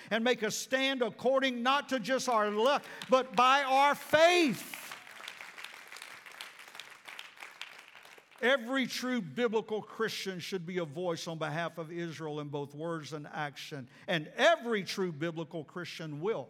and make a stand according not to just our luck, but by our faith. Every true biblical Christian should be a voice on behalf of Israel in both words and action, and every true biblical Christian will.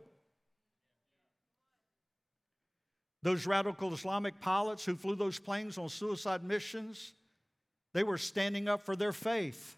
Those radical Islamic pilots who flew those planes on suicide missions, they were standing up for their faith.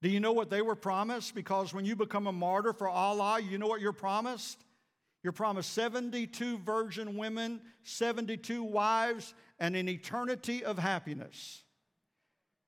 Do you know what they were promised? Because when you become a martyr for Allah, you know what you're promised? You're promised 72 virgin women, 72 wives, and an eternity of happiness.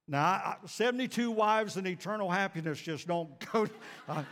Now, 72 wives and eternal happiness just don't go. I'm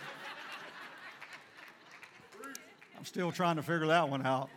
still trying to figure that one out.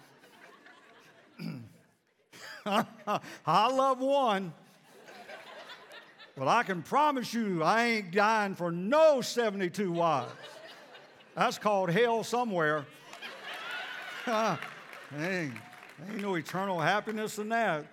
I love one. Well, I can promise you, I ain't dying for no 72 wives. That's called hell somewhere. Ain't no eternal happiness in that.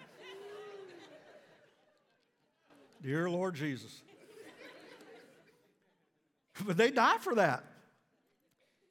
Dear Lord Jesus. But they die for that.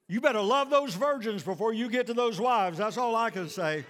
You better love those virgins before you get to those wives. That's all I can say.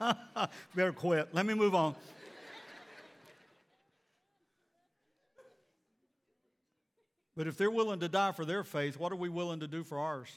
better quit. Let me move on. But if they're willing to die for their faith, what are we willing to do for ours?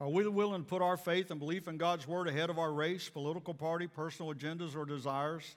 Are we willing to put our faith and belief in God's word ahead of our race, political party, personal agendas, or desires?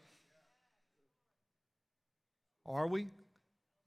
Are we?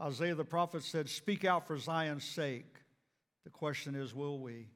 Isaiah the prophet said, Speak out for Zion's sake. The question is, will we?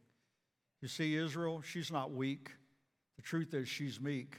You see, Israel, she's not weak. The truth is, she's meek.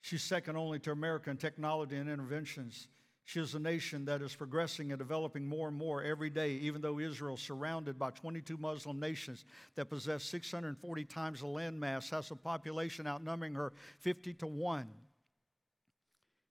She's second only to American technology and interventions. She is a nation that is progressing and developing more and more every day, even though Israel, surrounded by 22 Muslim nations that possess 640 times the landmass, has a population outnumbering her 50 to 1.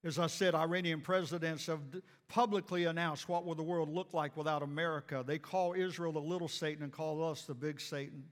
As I said, Iranian presidents have publicly announced what will the world look like without America. They call Israel the little Satan and call us the big Satan.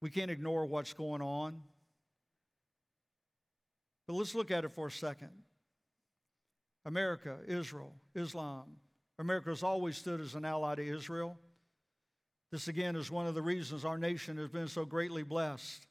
We can't ignore what's going on. But let's look at it for a second. America, Israel, Islam. America has always stood as an ally to Israel. This again is one of the reasons our nation has been so greatly blessed.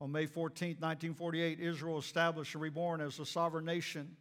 On May 14, 1948, Israel established and reborn as a sovereign nation.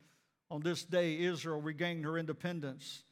On this day, Israel regained her independence.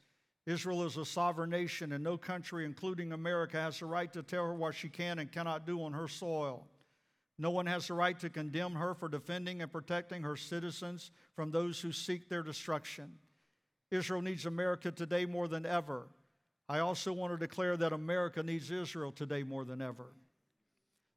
Israel is a sovereign nation, and no country, including America, has the right to tell her what she can and cannot do on her soil. No one has the right to condemn her for defending and protecting her citizens from those who seek their destruction. Israel needs America today more than ever. I also want to declare that America needs Israel today more than ever.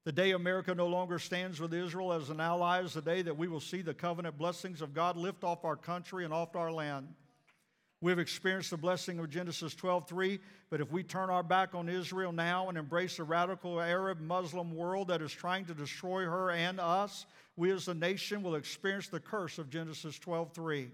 The day America no longer stands with Israel as an ally is the day that we will see the covenant blessings of God lift off our country and off our land. We've experienced the blessing of Genesis 12:3, but if we turn our back on Israel now and embrace the radical Arab Muslim world that is trying to destroy her and us, we as a nation will experience the curse of Genesis 12:3.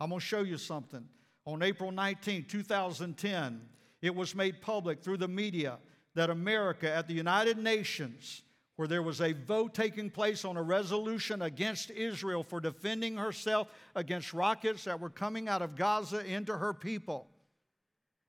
I'm going to show you something. On April 19, 2010, it was made public through the media that America at the United Nations where there was a vote taking place on a resolution against Israel for defending herself against rockets that were coming out of Gaza into her people.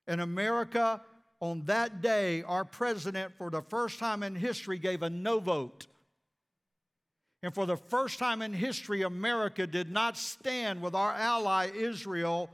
And America, on that day, our president, for the first time in history, gave a no vote. And for the first time in history, America did not stand with our ally Israel,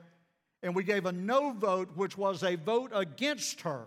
and we gave a no vote, which was a vote against her.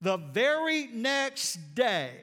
The very next day,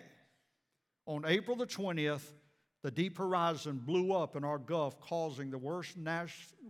on April the 20th, the deep horizon blew up in our Gulf, causing the worst,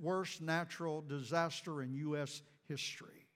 worst natural disaster in U.S. history.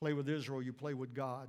Play with Israel, you play with God.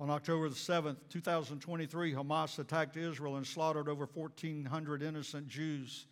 On October the 7th, 2023, Hamas attacked Israel and slaughtered over 1,400 innocent Jews.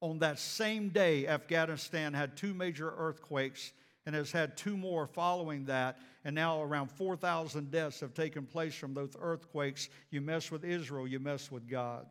On that same day, Afghanistan had two major earthquakes and has had two more following that. And now around 4,000 deaths have taken place from those earthquakes. You mess with Israel, you mess with God.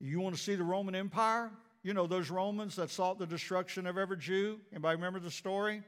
You want to see the Roman Empire? You know those Romans that sought the destruction of every Jew? Anybody remember the story?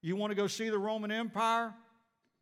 You want to go see the Roman Empire?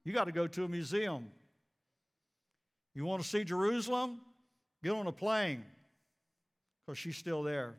You got to go to a museum. You want to see Jerusalem? Get on a plane because she's still there.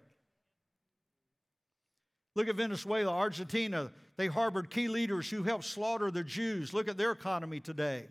Look at Venezuela, Argentina. They harbored key leaders who helped slaughter the Jews. Look at their economy today.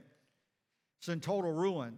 It's in total ruin.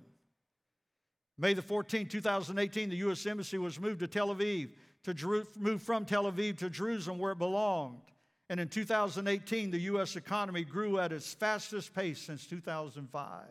May the 14th, 2018, the U.S. Embassy was moved to Tel Aviv, to Jeru- moved from Tel Aviv to Jerusalem where it belonged. And in 2018, the U.S. economy grew at its fastest pace since 2005.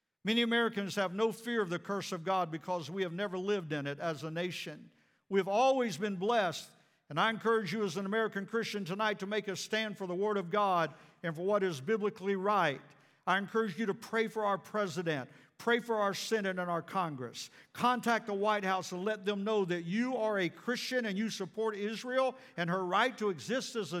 Many Americans have no fear of the curse of God because we have never lived in it as a nation. We have always been blessed, and I encourage you as an American Christian tonight to make a stand for the Word of God and for what is biblically right. I encourage you to pray for our president, pray for our Senate and our Congress. Contact the White House and let them know that you are a Christian and you support Israel and her right to exist as a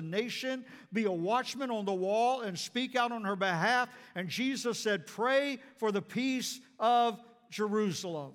nation. Be a watchman on the wall and speak out on her behalf. And Jesus said, Pray for the peace of Jerusalem.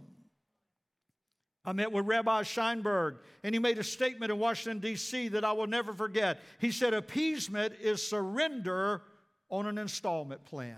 I met with Rabbi Scheinberg, and he made a statement in Washington, D.C. that I will never forget. He said, Appeasement is surrender on an installment plan.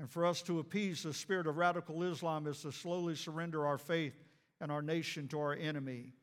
And for us to appease the spirit of radical Islam is to slowly surrender our faith and our nation to our enemy.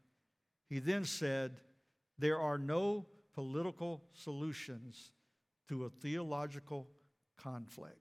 He then said, There are no political solutions to a theological conflict.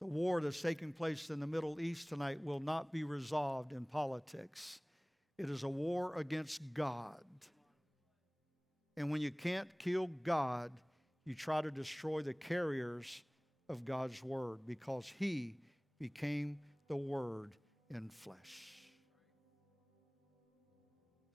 The war that's taking place in the Middle East tonight will not be resolved in politics. It is a war against God. And when you can't kill God, you try to destroy the carriers of God's Word because He became the Word in flesh.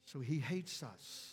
So He hates us.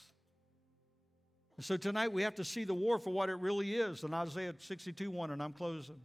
And so tonight we have to see the war for what it really is. In Isaiah 62 1, and I'm closing.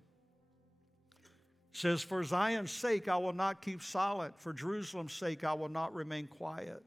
It says, For Zion's sake I will not keep silent, for Jerusalem's sake I will not remain quiet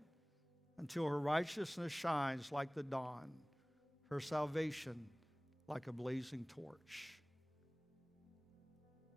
until her righteousness shines like the dawn, her salvation like a blazing torch.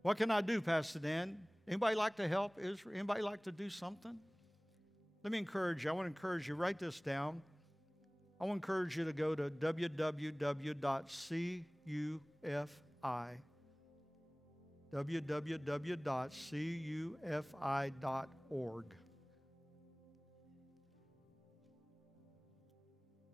What can I do, Pastor Dan? Anybody like to help Israel? Anybody like to do something? Let me encourage you. I want to encourage you. Write this down. I want to encourage you to go to www.cufi, www.cufi.org.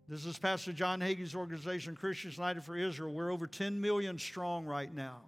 This is Pastor John Hagee's organization, Christians United for Israel. We're over 10 million strong right now.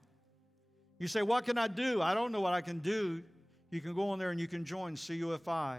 You say, What can I do? I don't know what I can do. You can go on there and you can join CUFI.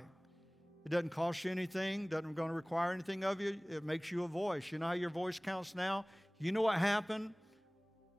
It doesn't cost you anything, doesn't going to require anything of you. It makes you a voice. You know how your voice counts now? You know what happened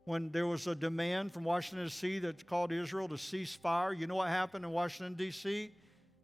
when there was a demand from Washington, D.C. that called Israel to cease fire? You know what happened in Washington, D.C.?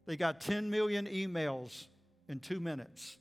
They got 10 million emails in two minutes.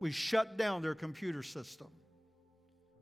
We shut down their computer system.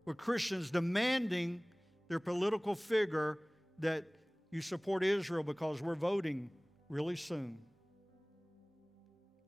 With Christians demanding their political figure that you support Israel because we're voting really soon.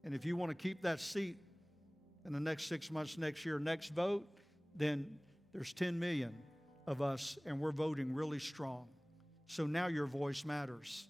And if you want to keep that seat in the next six months, next year, next vote, then there's 10 million of us and we're voting really strong. So now your voice matters.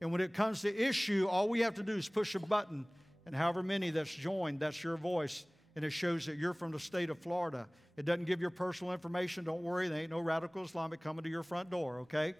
And when it comes to issue, all we have to do is push a button, and however many that's joined, that's your voice. And it shows that you're from the state of Florida. It doesn't give your personal information. Don't worry, there ain't no radical Islamic coming to your front door, okay?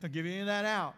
Don't give any of that out.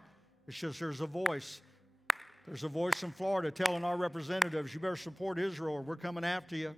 It's just there's a voice. There's a voice in Florida telling our representatives, you better support Israel or we're coming after you.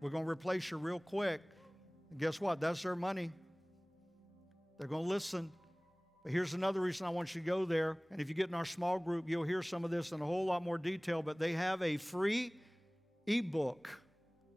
We're going to replace you real quick. And guess what? That's their money. They're going to listen. But here's another reason I want you to go there. And if you get in our small group, you'll hear some of this in a whole lot more detail. But they have a free ebook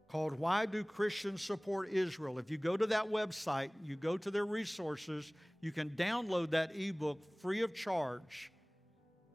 called Why Do Christians Support Israel? If you go to that website, you go to their resources, you can download that ebook free of charge.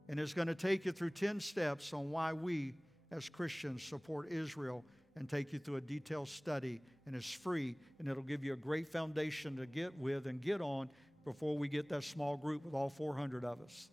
And it's going to take you through 10 steps on why we as Christians support Israel and take you through a detailed study. And it's free, and it'll give you a great foundation to get with and get on before we get that small group with all 400 of us.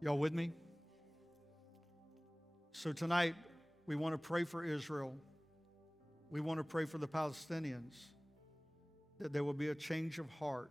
Y'all with me? So tonight, we want to pray for Israel. We want to pray for the Palestinians that there will be a change of heart.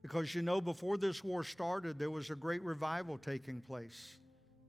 Because you know, before this war started, there was a great revival taking place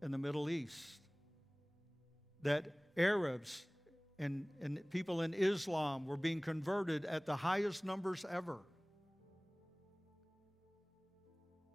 in the Middle East. That Arabs and, and people in Islam were being converted at the highest numbers ever.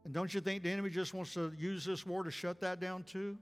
And don't you think the enemy just wants to use this war to shut that down too?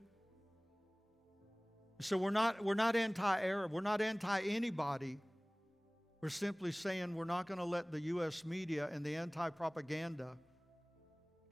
So we're not, we're not anti Arab, we're not anti anybody. We're simply saying we're not going to let the U.S. media and the anti propaganda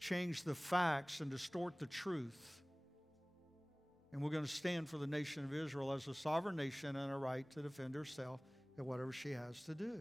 change the facts and distort the truth. And we're going to stand for the nation of Israel as a sovereign nation and a right to defend herself and whatever she has to do.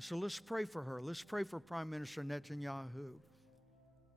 So let's pray for her. Let's pray for Prime Minister Netanyahu.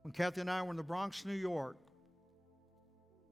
When Kathy and I were in the Bronx, New York,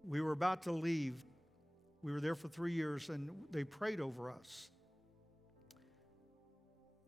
we were about to leave. We were there for three years, and they prayed over us.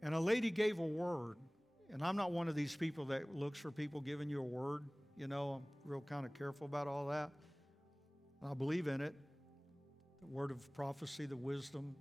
And a lady gave a word. And I'm not one of these people that looks for people giving you a word. You know, I'm real kind of careful about all that. I believe in it the word of prophecy, the wisdom.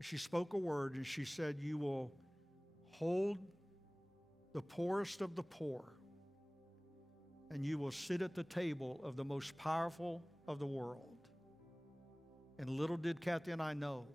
She spoke a word and she said, You will hold the poorest of the poor, and you will sit at the table of the most powerful of the world. And little did Kathy and I know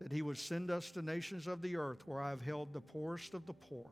that He would send us to nations of the earth where I've held the poorest of the poor.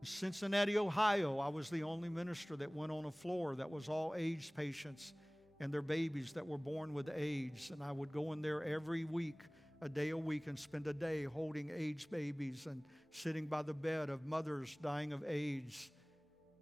In Cincinnati, Ohio, I was the only minister that went on a floor that was all AIDS patients and their babies that were born with AIDS. And I would go in there every week, a day a week, and spend a day holding AIDS babies and sitting by the bed of mothers dying of AIDS.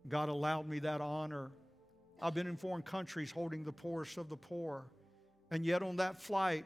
God allowed me that honor. I've been in foreign countries holding the poorest of the poor. And yet on that flight,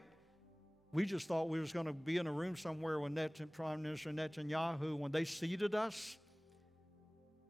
we just thought we was going to be in a room somewhere with Net- Prime Minister Netanyahu. When they seated us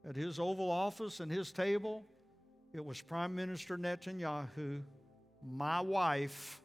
at his Oval Office and his table, it was Prime Minister Netanyahu, my wife,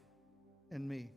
and me.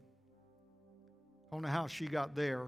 I don't know how she got there.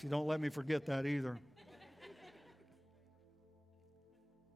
she don't let me forget that either.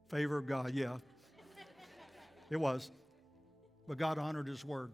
Favor of God, yeah. It was. But God honored his word.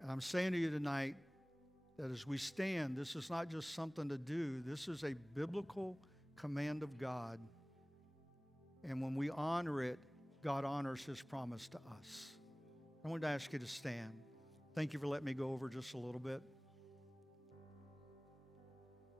And I'm saying to you tonight that as we stand, this is not just something to do, this is a biblical command of God. And when we honor it, God honors his promise to us. I want to ask you to stand. Thank you for letting me go over just a little bit.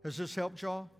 Has this helped y'all?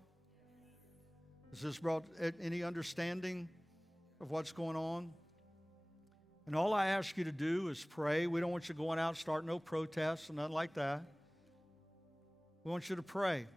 Has this brought any understanding of what's going on? And all I ask you to do is pray. We don't want you going out, start no protests nothing like that. We want you to pray.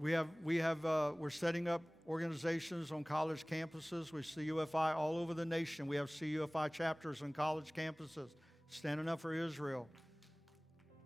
We have, we have, uh, we're setting up organizations on college campuses. We CUFI all over the nation. We have CUFI chapters on college campuses. Standing up for Israel.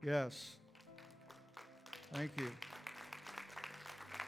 Yes. Thank you.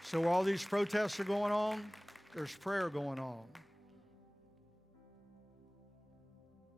So all these protests are going on, there's prayer going on.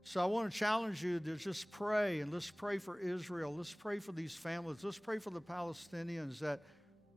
So I want to challenge you to just pray and let's pray for Israel. Let's pray for these families. Let's pray for the Palestinians that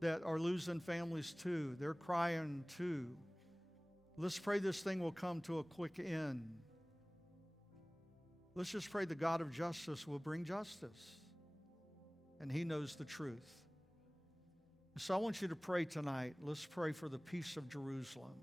that are losing families too. They're crying too. Let's pray this thing will come to a quick end. Let's just pray the God of justice will bring justice. And He knows the truth. So I want you to pray tonight. Let's pray for the peace of Jerusalem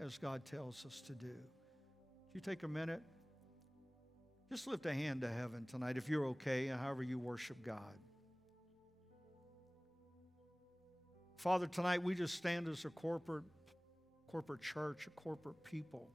as God tells us to do. Would you take a minute? Just lift a hand to heaven tonight if you're okay, however you worship God. Father, tonight we just stand as a corporate, corporate church, a corporate people.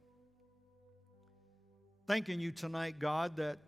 Thanking you tonight, God, that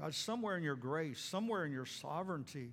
God, somewhere in your grace, somewhere in your sovereignty,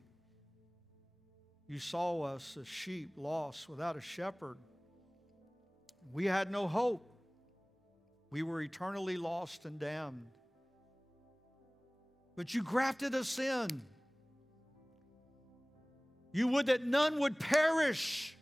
you saw us as sheep lost without a shepherd. We had no hope. We were eternally lost and damned. But you grafted us in. You would that none would perish,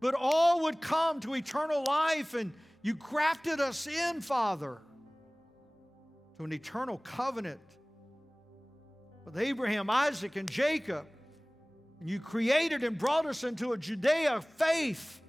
but all would come to eternal life. And you grafted us in, Father, to an eternal covenant with Abraham, Isaac, and Jacob. And you created and brought us into a Judea faith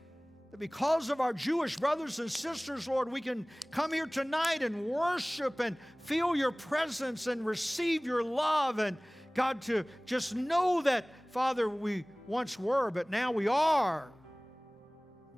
that because of our Jewish brothers and sisters, Lord, we can come here tonight and worship and feel your presence and receive your love. And God, to just know that Father, we once were, but now we are.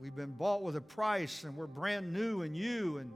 We've been bought with a price and we're brand new in you. And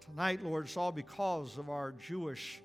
tonight, Lord, it's all because of our Jewish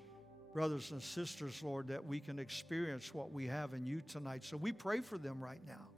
brothers and sisters, Lord, that we can experience what we have in you tonight. So we pray for them right now.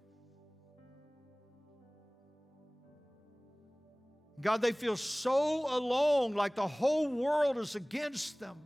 God, they feel so alone, like the whole world is against them.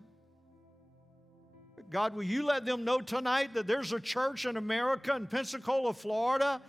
God, will you let them know tonight that there's a church in America, in Pensacola, Florida,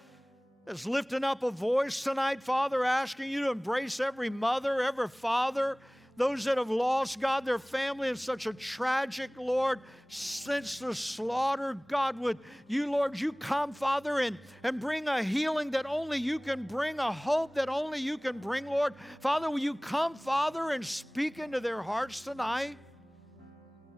that's lifting up a voice tonight, Father, asking you to embrace every mother, every father, those that have lost, God, their family in such a tragic, Lord, since the slaughter. God, would you, Lord, you come, Father, and, and bring a healing that only you can bring, a hope that only you can bring, Lord. Father, will you come, Father, and speak into their hearts tonight?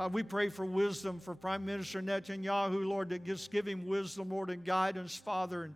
God, we pray for wisdom for Prime Minister Netanyahu, Lord, that just give him wisdom, Lord, and guidance, Father. And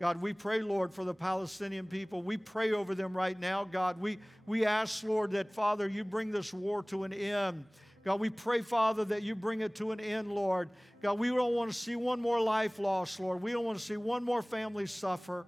God, we pray, Lord, for the Palestinian people. We pray over them right now, God. We, we ask, Lord, that, Father, you bring this war to an end. God, we pray, Father, that you bring it to an end, Lord. God, we don't want to see one more life lost, Lord. We don't want to see one more family suffer.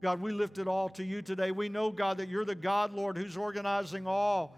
God, we lift it all to you today. We know, God, that you're the God, Lord, who's organizing all.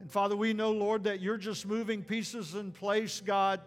And Father, we know, Lord, that you're just moving pieces in place, God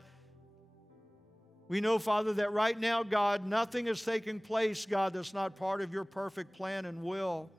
we know, Father, that right now, God, nothing is taking place, God, that's not part of your perfect plan and will.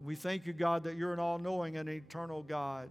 We thank you, God, that you're an all knowing and eternal God.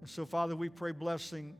And so, Father, we pray blessing.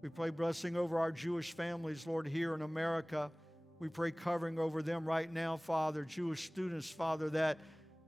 We pray blessing over our Jewish families, Lord, here in America. We pray covering over them right now, Father. Jewish students, Father, that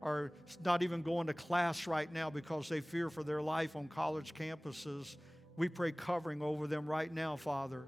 are not even going to class right now because they fear for their life on college campuses. We pray covering over them right now, Father.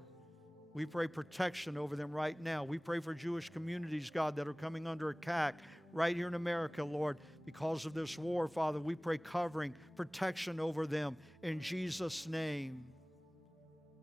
We pray protection over them right now. We pray for Jewish communities, God, that are coming under attack right here in America, Lord, because of this war, Father. We pray covering, protection over them in Jesus' name.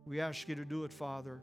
We ask you to do it, Father,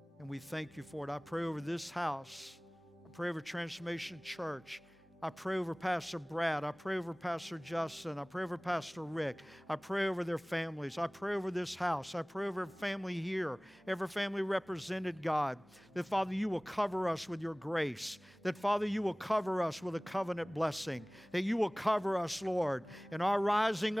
and we thank you for it. I pray over this house. I pray over Transformation Church. I pray over Pastor Brad. I pray over Pastor Justin. I pray over Pastor Rick. I pray over their families. I pray over this house. I pray over family here, every family represented, God. That, Father, you will cover us with your grace. That, Father, you will cover us with a covenant blessing. That you will cover us, Lord, in our rising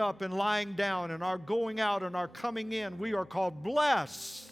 up and lying down and our going out and our coming in. We are called blessed.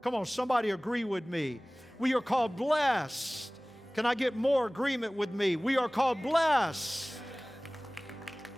Come on, somebody agree with me. We are called blessed. Can I get more agreement with me? We are called blessed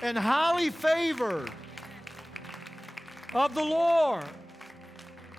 and highly favored of the Lord.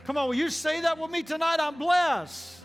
Come on, will you say that with me tonight? I'm blessed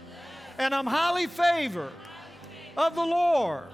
and I'm highly favored of the Lord.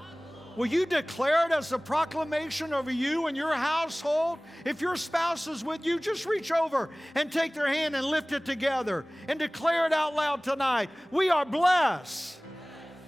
Will you declare it as a proclamation over you and your household? If your spouse is with you, just reach over and take their hand and lift it together and declare it out loud tonight. We are blessed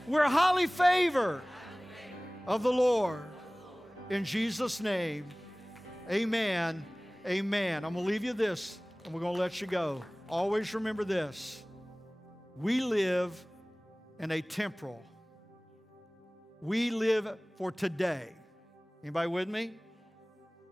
we're highly favored of the Lord. In Jesus' name, amen. Amen. I'm going to leave you this and we're going to let you go. Always remember this we live in a temporal, we live for today. Anybody with me?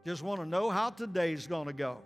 Just want to know how today's going to go.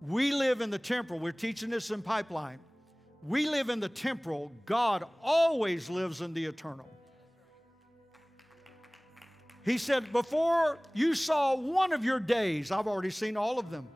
We live in the temporal. We're teaching this in Pipeline. We live in the temporal, God always lives in the eternal. He said, Before you saw one of your days, I've already seen all of them.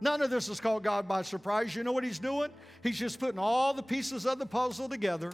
None of this is called God by surprise. You know what He's doing? He's just putting all the pieces of the puzzle together.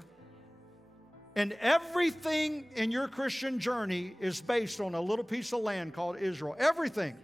And everything in your Christian journey is based on a little piece of land called Israel. Everything.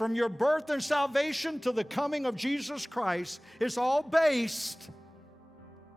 From your birth and salvation to the coming of Jesus Christ is all based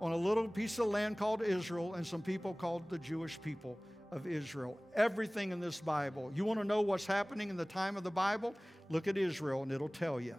on a little piece of land called Israel and some people called the Jewish people of Israel. Everything in this Bible. You want to know what's happening in the time of the Bible? Look at Israel and it'll tell you.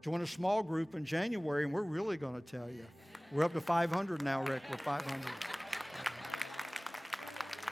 Join a small group in January and we're really going to tell you. We're up to 500 now, Rick. We're 500.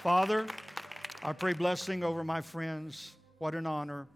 Father, I pray blessing over my friends. What an honor.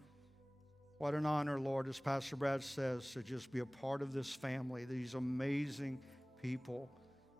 What an honor, Lord, as Pastor Brad says, to just be a part of this family, these amazing people.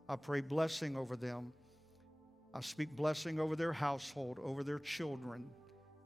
I pray blessing over them. I speak blessing over their household, over their children.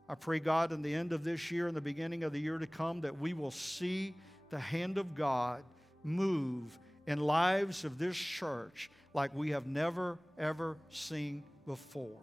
I pray, God, in the end of this year and the beginning of the year to come, that we will see the hand of God move in lives of this church like we have never, ever seen before.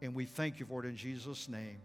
And we thank you for it in Jesus' name.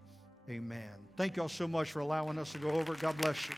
Amen. Thank y'all so much for allowing us to go over. God bless you.